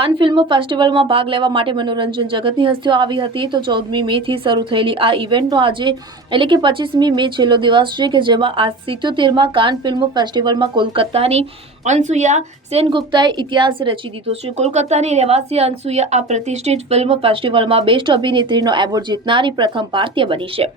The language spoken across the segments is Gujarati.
કાન ફિલ્મ ફેસ્ટિવલમાં ભાગ લેવા માટે મનોરંજન જગતની હસ્તીઓ આવી હતી. તો ચૌદમી મે થી શરૂ થયેલી આ ઇવેન્ટનો આજે, એટલે કે પચીસમી મે છેલ્લો દિવસ છે કે જેમાં આ સિત્યોતેરમાં કાન ફિલ્મ ફેસ્ટિવલમાં કોલકાતાની અનસુયા સેનગુપ્તાએ ઇતિહાસ રચી દીધો છે. કોલકાતાની રહેવાસી અનસુયા આ પ્રતિષ્ઠિત ફિલ્મ ફેસ્ટિવલમાં બેસ્ટ અભિનેત્રીનો એવોર્ડ જીતનારી પ્રથમ ભારતીય બની છે.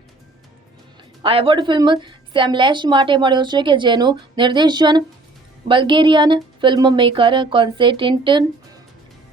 આ એવોર્ડ ફિલ્મ સેમલેશ માટે મળ્યો છે કે જેનું નિર્દેશન Bulgarian film maker Konstantin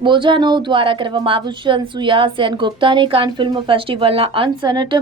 Bojanov દ્વારા કરવામાં આવ્યું છે. અનસુયા, સેન ગુપ્તાને કાન ફિલ્મ ફેસ્ટિવલના અનસનટ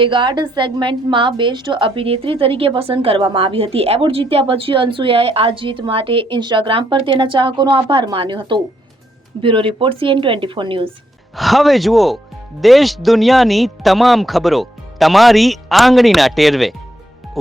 રિગાર્ડ સેગમેન્ટમાં બેસ્ટ અભિનેત્રી તરીકે પસંદ કરવામાં આવી હતી. એવોર્ડ જીત્યા પછી અનસુયાએ આ જીત માટે ઇન્સ્ટાગ્રામ પર તેના ચાહકોનો આભાર માન્યો હતો. Bureau report CN twenty four news. હવે જુઓ, દેશ દુનિયાની તમામ ખબરો તમારી આંગળીના ટેરવે.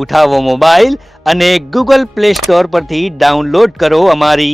ઉઠાવો મોબાઈલ અને ગૂગલ પ્લે સ્ટોર પરથી ડાઉનલોડ કરો અમારી